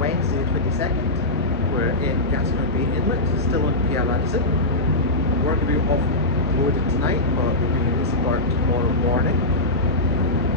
Wednesday 22nd. We're in Gascoyne Bay Inlet, still on Pierre Radisson. We're going to be offloaded tonight, but we'll be in start tomorrow morning.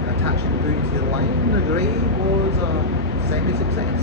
Attaching the buoy to the line, the grey was a semi-success.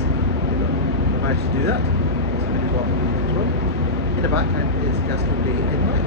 We managed to do that. So we well. In the background is Gascoyne Bay Inlet.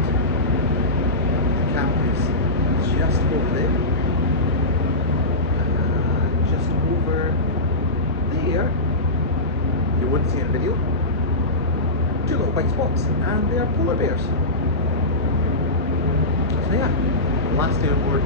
The camp is wouldn't see in a video, two little white spots, and they are polar bears. So yeah, last day on board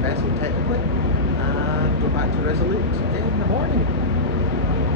vessel technically, and go back to Resolute in the morning.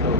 So,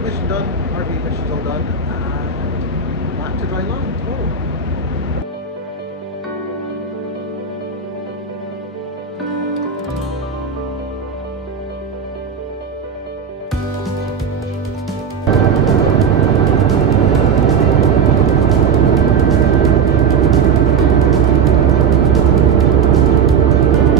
mission done, RV mission's all done, and back to dry land tomorrow.